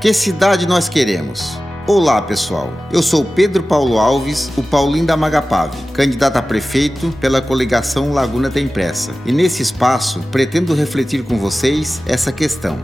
Que cidade nós queremos? Olá pessoal, eu sou Pedro Paulo Alves, o Paulinho da Magapave, candidato a prefeito pela coligação Laguna da Impressa. E nesse espaço pretendo refletir com vocês essa questão.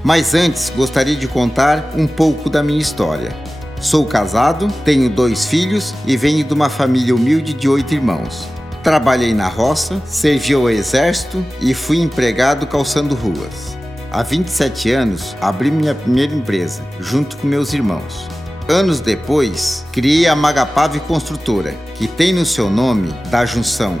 Mas antes gostaria de contar um pouco da minha história. Sou casado, tenho dois filhos e venho de uma família humilde de oito irmãos. Trabalhei na roça, servi ao exército e fui empregado calçando ruas. Há 27 anos, abri minha primeira empresa, junto com meus irmãos. Anos depois, criei a Magapave Construtora, que tem no seu nome da junção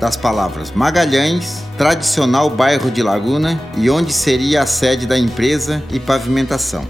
das palavras Magalhães, tradicional bairro de Laguna e onde seria a sede da empresa e pavimentação.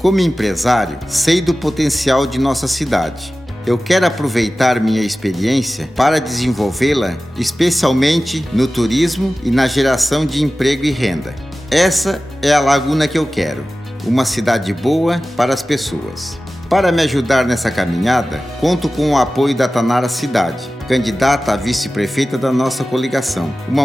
Como empresário, sei do potencial de nossa cidade eu quero aproveitar minha experiência para desenvolvê-la, especialmente no turismo e na geração de emprego e renda. Essa é a laguna que eu quero, uma cidade boa para as pessoas. Para me ajudar nessa caminhada, conto com o apoio da Tanara Cidade, candidata a vice-prefeita da nossa coligação. Uma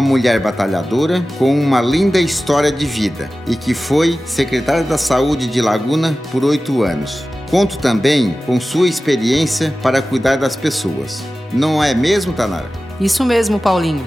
mulher batalhadora com uma linda história de vida e que foi secretária da Saúde de Laguna por oito anos. Conto também com sua experiência para cuidar das pessoas. Não é mesmo, Tanara? Isso mesmo, Paulinho.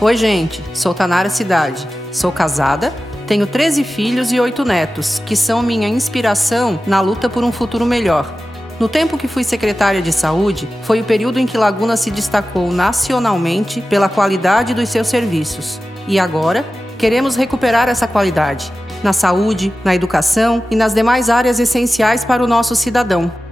Oi, gente. Sou Tanara Cidade. Sou casada, tenho 13 filhos e 8 netos, que são minha inspiração na luta por um futuro melhor. No tempo que fui secretária de saúde, foi o período em que Laguna se destacou nacionalmente pela qualidade dos seus serviços. E agora, queremos recuperar essa qualidade na saúde, na educação e nas demais áreas essenciais para o nosso cidadão.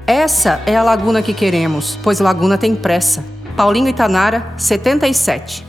Essa é a Laguna que queremos, pois Laguna tem pressa. Paulinho Itanara, 77.